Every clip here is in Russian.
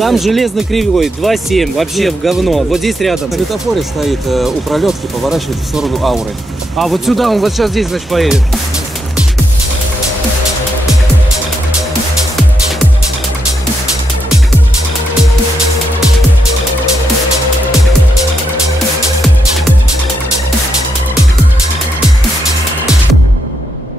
Там железно кривой, 2,7, вообще в говно. Вот здесь рядом. На светофоре стоит э, у пролетки, поворачивает в сторону ауры. А вот сюда он вот сейчас здесь, значит, поедет.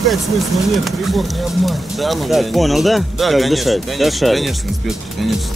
Затыкать смысла нет, прибор не обманет. Да, ну Так, я- понял, да? Да, как конечно, дышать? конечно, Дышать. конечно, инспектор, конечно.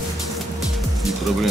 Не проблем.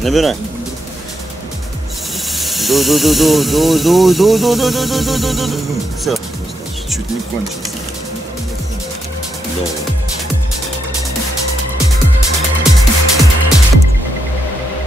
Набирай. Ду ду ду ду ду ду ду ду ду ду ду ду ду ду ду. Все. Чуть не кончился.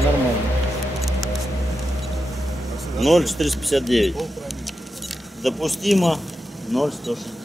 Нормально. 0,459. Допустимо 0,160.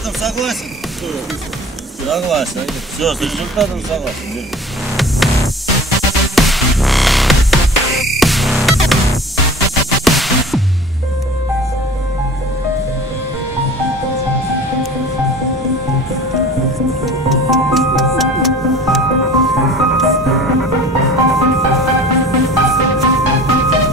результатом согласен? Согласен. Все, с результатом согласен.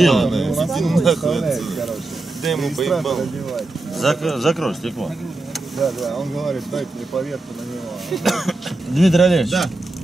Делаешь? Дай ему поебал. Зак- закрой стекло. Да, да, он говорит, дайте мне поверку на него. Дмитрий Олегович,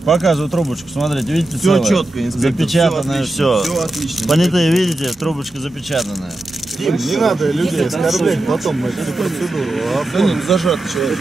показываю трубочку, смотрите, видите? Все целое? четко, инспектор. Запечатанное все. Все отлично. Понятые, видите, трубочка запечатанная. Дим, не надо людей оскорблять, потом мы всю процедуру. Да нет, зажат человек.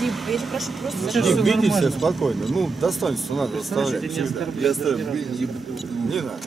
Дим, я тебя прошу просто Дим, ведите себя спокойно. Ну, достоинство надо оставлять всегда. Я ставлю, Не надо.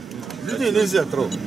Людей нельзя трогать.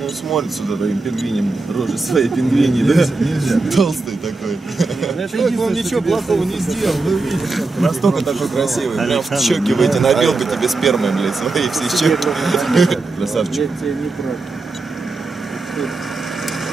Ну, смотрит сюда таким пингвинем, рожи своей пингвини, да? Нельзя. Толстый такой. Человек вам ничего плохого не сделал, вы видите. Настолько такой красивый. Прям в щеки выйти, набил бы тебе спермой, блядь, свои все щеки. Красавчик.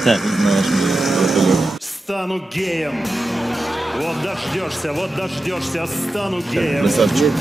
Так, знаешь, блядь. Стану геем. Вот дождешься, вот дождешься, стану геем. Красавчик.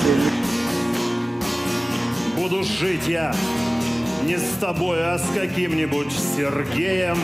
Буду жить я не с тобой, а с каким-нибудь Сергеем.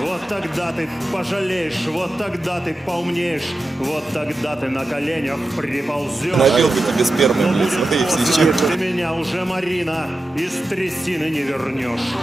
Вот тогда ты пожалеешь, вот тогда ты поумнеешь, вот тогда ты на коленях приползешь. Набил бы тебе спермой, Но блядь, будет свои все ты меня уже, Марина, из трясины не вернешь.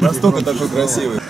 Настолько такой красивый.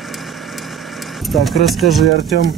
Так, расскажи, Артем,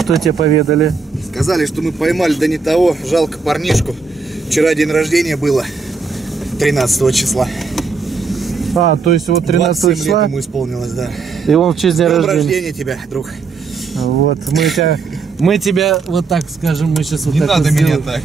что тебе поведали? Сказали, что мы поймали, да не того, жалко парнишку. Вчера день рождения было, 13 числа. А, то есть вот 13 27 лет числа, ему исполнилось, да. и он в честь дня рождения. рождения тебя, друг. Вот, мы тебя, мы тебя, вот так скажем, мы сейчас вот Не так надо вот меня так.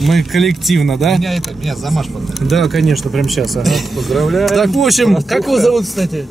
Мы коллективно, да? Меня это, меня замаш под Да, конечно, прям сейчас. Ага. Поздравляю. Так, в общем, как его зовут, кстати?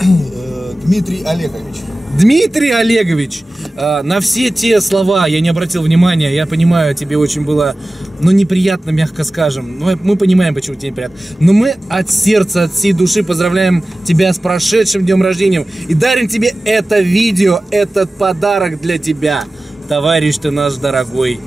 Э, Дмитрий Олегович. Дмитрий Олегович, э, на все те слова я не обратил внимания, я понимаю, тебе очень было, ну, неприятно, мягко скажем. Ну, мы понимаем, почему тебе неприятно. Но мы от сердца, от всей души поздравляем тебя с прошедшим днем рождения и дарим тебе это видео, этот подарок для тебя, товарищ ты наш дорогой.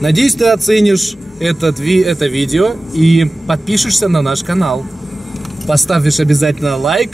Надеюсь, ты оценишь этот, ви- это видео и подпишешься на наш канал. Поставишь обязательно лайк,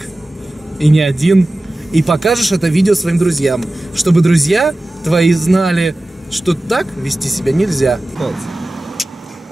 и не один, и покажешь это видео своим друзьям, чтобы друзья твои знали, что так вести себя нельзя.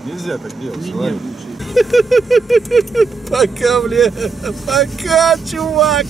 Нельзя так делать, человек. Пока, бля, пока, чувак.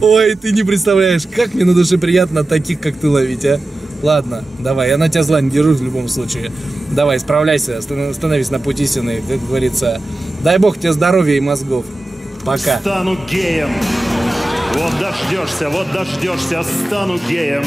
Ой, ты не представляешь, как мне на душе приятно таких, как ты, ловить, а. Ладно, давай, я на тебя зла не держу в любом случае. Давай, справляйся, станов- становись на путь истины, как говорится. Дай бог тебе здоровья и мозгов. Пока. Стану геем. Вот дождешься, вот дождешься, стану геем.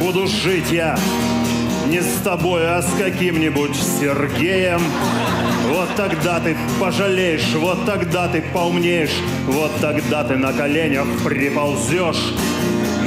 Буду жить я не с тобой, а с каким-нибудь Сергеем. Вот тогда ты пожалеешь, вот тогда ты поумнеешь, вот тогда ты на коленях приползешь.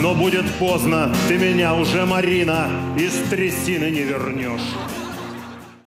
Но будет поздно, ты меня уже, Марина, из трясины не вернешь.